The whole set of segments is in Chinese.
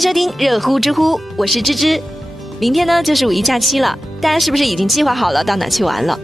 收听热乎知乎，我是芝芝。明天呢就是五一假期了，大家是不是已经计划好了到哪去玩了？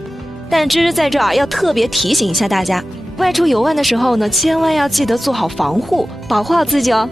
但芝芝在这儿要特别提醒一下大家，外出游玩的时候呢，千万要记得做好防护，保护好自己哦。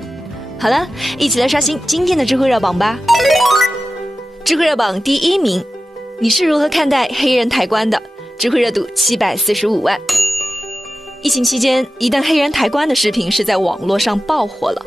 好了，一起来刷新今天的知乎热榜吧。知乎热榜第一名，你是如何看待黑人抬棺的？知乎热度七百四十五万。疫情期间，一段黑人抬棺的视频是在网络上爆火了。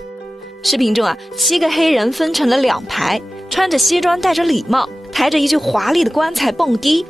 视频中啊，七个黑人分成了两排，穿着西装，戴着礼帽，抬着一具华丽的棺材蹦迪。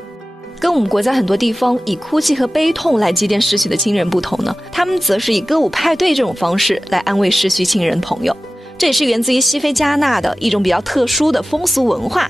跟我们国家很多地方以哭泣和悲痛来祭奠逝去的亲人不同呢，他们则是以歌舞派对这种方式来安慰逝去亲人朋友。这也是源自于西非加纳的一种比较特殊的风俗文化。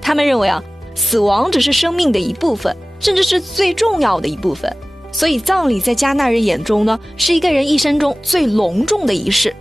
他们认为啊，死亡只是生命的一部分，甚至是最重要的一部分。所以葬礼在加纳人眼中呢，是一个人一生中最隆重的仪式。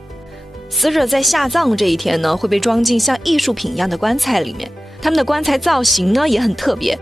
死者在下葬这一天呢，会被装进像艺术品一样的棺材里面。他们的棺材造型呢也很特别，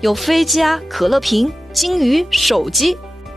有飞机啊、可乐瓶、金鱼、手机，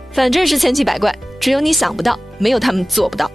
反正是千奇百怪，只有你想不到，没有他们做不到。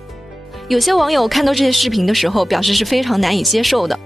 有些网友看到这些视频的时候，表示是非常难以接受的。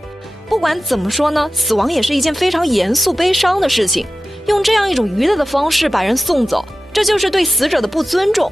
不管怎么说呢，死亡也是一件非常严肃、悲伤的事情，用这样一种娱乐的方式把人送走，这就是对死者的不尊重。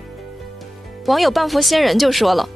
网友半佛仙人就说了。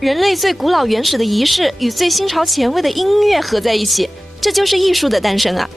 人类最古老原始的仪式与最新潮前卫的音乐合在一起，这就是艺术的诞生啊！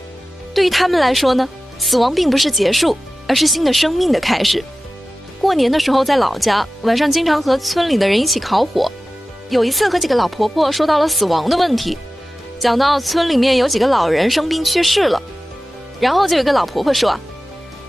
对于他们来说呢，死亡并不是结束，而是新的生命的开始。过年的时候在老家，晚上经常和村里的人一起烤火。有一次和几个老婆婆说到了死亡的问题，讲到村里面有几个老人生病去世了，然后就有个老婆婆说：“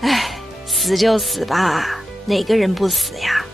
哎，死就死吧，哪个人不死呀？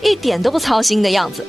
一点都不操心的样子。”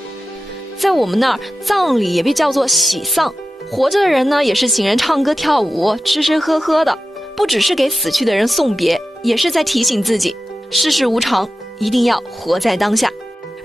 在我们那儿，葬礼也被叫做喜丧。活着的人呢，也是请人唱歌跳舞、吃吃喝喝的，不只是给死去的人送别，也是在提醒自己，世事无常，一定要活在当下。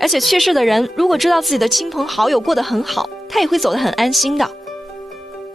而且去世的人如果知道自己的亲朋好友过得很好，他也会走得很安心的。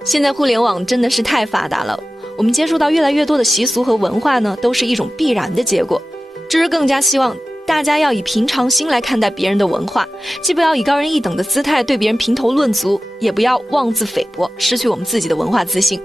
现在互联网真的是太发达了，我们接触到越来越多的习俗和文化呢，都是一种必然的结果。只是更加希望。大家要以平常心来看待别人的文化，既不要以高人一等的姿态对别人评头论足，也不要妄自菲薄，失去我们自己的文化自信。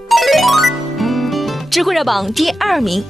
知乎热榜第二名，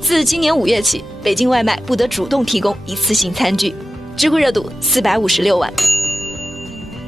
自今年五月起，北京外卖不得主动提供一次性餐具，知乎热度四百五十六万。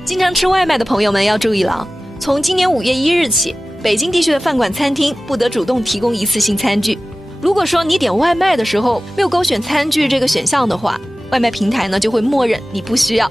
经常吃外卖的朋友们要注意了啊！从今年五月一日起，北京地区的饭馆、餐厅不得主动提供一次性餐具。如果说你点外卖的时候没有勾选餐具这个选项的话，外卖平台呢就会默认你不需要。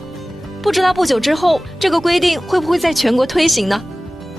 不知道不久之后这个规定会不会在全国推行呢？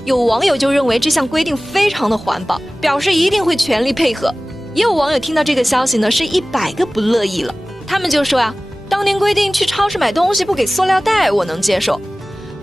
有网友就认为这项规定非常的环保，表示一定会全力配合。也有网友听到这个消息呢，是一百个不乐意了。他们就说呀，当年规定去超市买东西不给塑料袋，我能接受，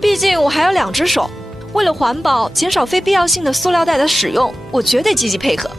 毕竟我还有两只手，为了环保，减少非必要性的塑料袋的使用，我绝对积极配合。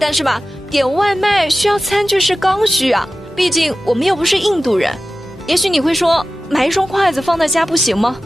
但是吧。点外卖需要餐具是刚需啊，毕竟我们又不是印度人。也许你会说，买一双筷子放在家不行吗？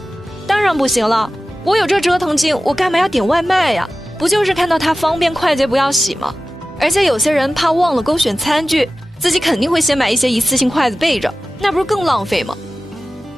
当然不行了。我有这折腾劲，我干嘛要点外卖呀？不就是看到它方便快捷，不要洗吗？而且有些人怕忘了勾选餐具，自己肯定会先买一些一次性筷子备着，那不是更浪费吗？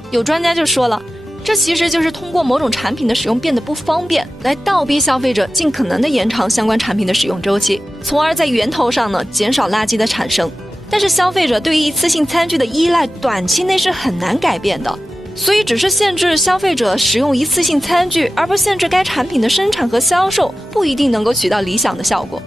有专家就说了。这其实就是通过某种产品的使用变得不方便，来倒逼消费者尽可能的延长相关产品的使用周期，从而在源头上呢减少垃圾的产生。但是消费者对于一次性餐具的依赖，短期内是很难改变的。所以只是限制消费者使用一次性餐具，而不限制该产品的生产和销售，不一定能够起到理想的效果。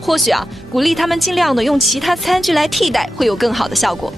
或许啊，鼓励他们尽量的用其他餐具来替代，会有更好的效果。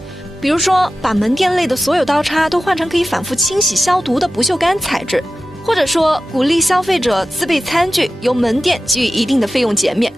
比如说，把门店内的所有刀叉都换成可以反复清洗消毒的不锈钢材质，或者说鼓励消费者自备餐具，由门店给予一定的费用减免。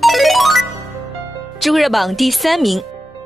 知乎热榜第三名，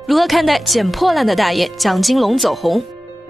如何看待捡破烂的大爷蒋金龙走红？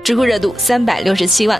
知乎热度三百六十七万。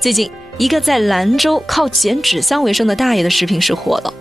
最近，一个在兰州靠捡纸箱为生的大爷的视频是火了，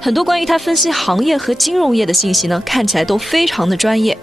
很多关于他分析行业和金融业的信息呢，看起来都非常的专业。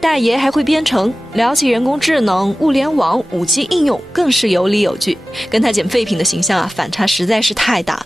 大爷还会编程，聊起人工智能、物联网、五 G 应用，更是有理有据。跟他捡废品的形象啊，反差实在是太大。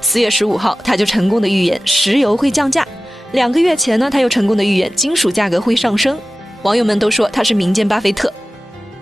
四月十五号，他就成功的预言石油会降价；两个月前呢，他又成功的预言金属价格会上升。网友们都说他是民间巴菲特。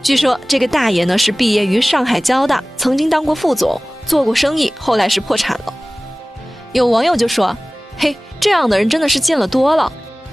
据说这个大爷呢是毕业于上海交大，曾经当过副总，做过生意，后来是破产了。有网友就说：“嘿，这样的人真的是见了多了。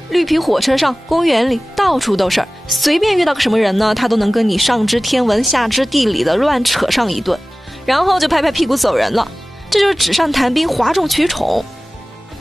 绿皮火车上、公园里到处都是，随便遇到个什么人呢，他都能跟你上知天文下知地理的乱扯上一顿，然后就拍拍屁股走人了。这就是纸上谈兵、哗众取宠。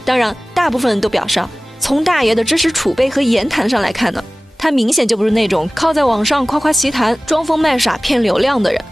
当然，大部分人都表示，从大爷的知识储备和言谈上来看呢。”他明显就不是那种靠在网上夸夸其谈、装疯卖傻骗流量的人，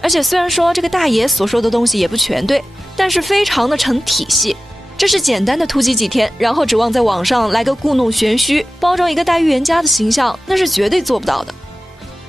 而且虽然说这个大爷所说的东西也不全对，但是非常的成体系。这是简单的突击几天，然后指望在网上来个故弄玄虚、包装一个大预言家的形象，那是绝对做不到的。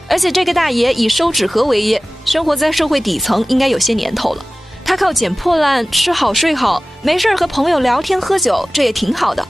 而且这个大爷以收纸盒为业，生活在社会底层，应该有些年头了。他靠捡破烂、吃好睡好，没事儿和朋友聊天喝酒，这也挺好的。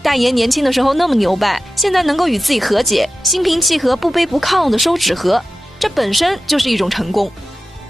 大爷年轻的时候那么牛掰，现在能够与自己和解，心平气和、不卑不亢的收纸盒，这本身就是一种成功。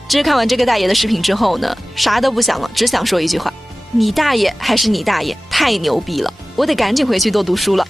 其实看完这个大爷的视频之后呢，啥都不想了，只想说一句话：你大爷还是你大爷，太牛逼了！我得赶紧回去多读书了。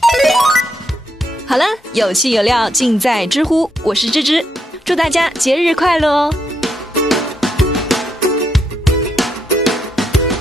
好了，有趣有料尽在知乎，我是芝芝，祝大家节日快乐哦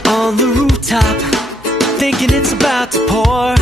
on！thinking it's about to pour.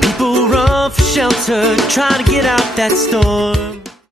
People run for shelter, trying to get out that storm.